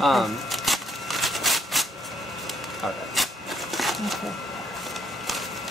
Um, alright. Okay.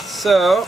So,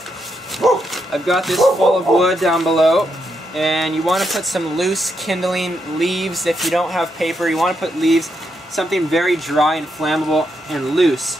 I've got this full of wood down below, and you want to put some loose kindling leaves. If you don't have paper, you want to put leaves, something very dry and flammable and loose,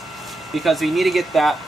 because we need to get that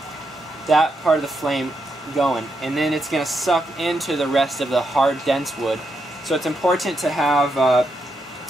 that part of the flame going, and then it's going to suck into the rest of the hard, dense wood. So it's important to have. Uh,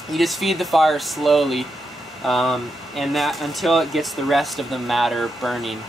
you just feed the fire slowly, um, and that until it gets the rest of the matter burning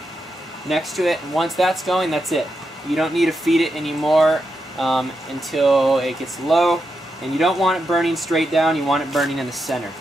next to it. And once that's going, that's it. You don't need to feed it anymore um, until it gets low. And you don't want it burning straight down, you want it burning in the center.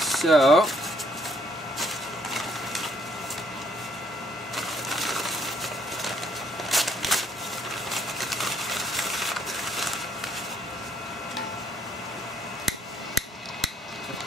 So,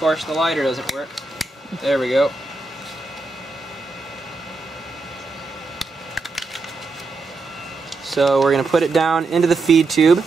course the lighter doesn't work. There we go. So we're going to put it down into the feed tube.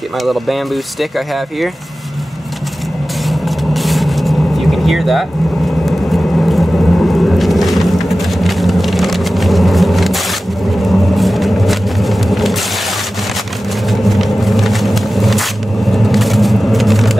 Get my little bamboo stick I have here. If you can hear that.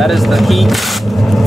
That is the heat,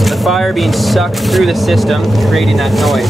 the fire being sucked through the system, creating that noise.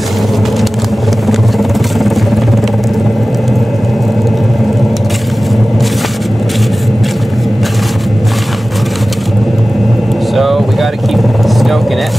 So we got to keep stoking it.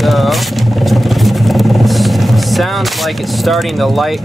So s- sounds like it's starting to light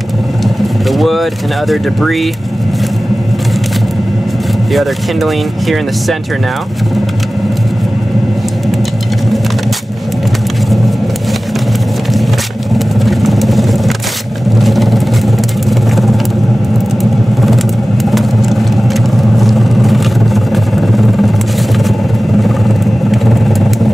the wood and other debris, the other kindling here in the center now.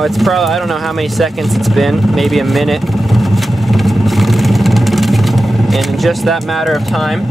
Now it's probably, I don't know how many seconds it's been, maybe a minute. And in just that matter of time,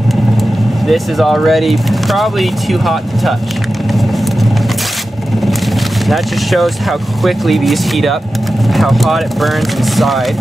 this is already probably too hot to touch. That just shows how quickly these heat up, how hot it burns inside.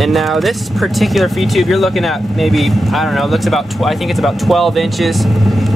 And now this particular feed tube, you're looking at maybe, I don't know, looks about, I think it's about 12 inches.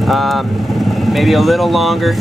Um, maybe a little longer.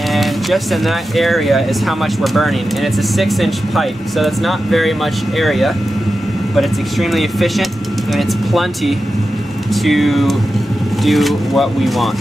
And just in that area is how much we're burning. And it's a six inch pipe, so that's not very much area, but it's extremely efficient and it's plenty to do what we want.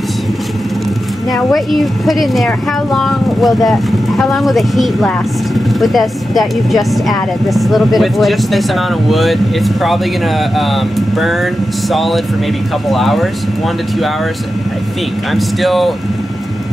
Now, what you put in there, how long will the how long will the heat last with this that you've just added? This little bit With of wood. With just this amount of wood, it's probably gonna um, burn solid for maybe a couple hours, one to two hours, I think. I'm still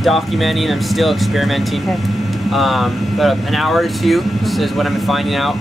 documenting, I'm still experimenting. Okay. Um, but an hour or 2 is what I'm finding out.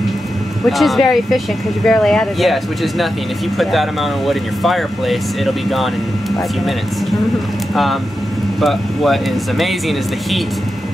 Which is um, very efficient because you barely added Yes, which is nothing. If you put Yeah. that amount of wood in your fireplace, it'll be gone in a few minutes. minutes. Mm-hmm. But what is amazing is the heat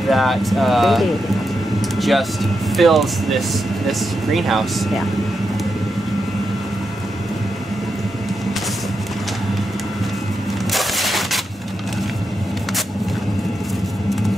that uh, just fills this this greenhouse. Yeah.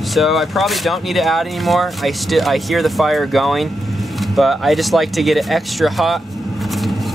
So I probably don't need to add any more. I still I hear the fire going, but I just like to get it extra hot.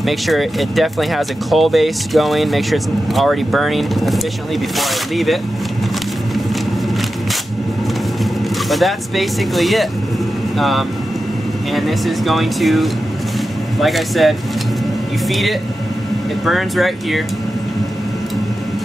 Make sure it definitely has a coal base going. Make sure it's already burning efficiently before I leave it. But that's basically it. Um, and this is going to, like I said, you feed it, it burns right here,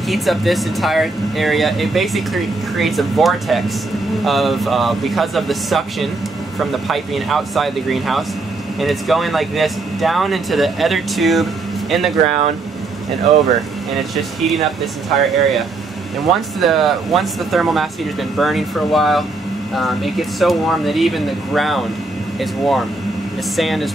heats up this entire area. It basically creates a vortex of, uh, because of the suction from the piping outside the greenhouse. And it's going like this down into the other tube in the ground and over. And it's just heating up this entire area. And once the, once the thermal mass heater's been burning for a while, um, it gets so warm that even the ground is warm. The sand is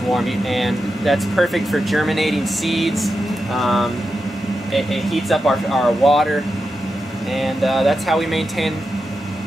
warm, and that's perfect for germinating seeds. Um, it, it, heats up our, our water, and uh, that's how we maintain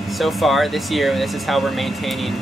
so far this year. This is how we're maintaining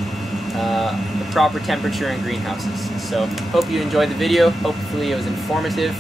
uh, proper temperature in greenhouses. So hope you enjoyed the video. Hopefully it was informative,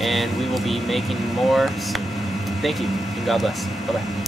and we will be making more soon. Thank you, and God bless. Bye-bye.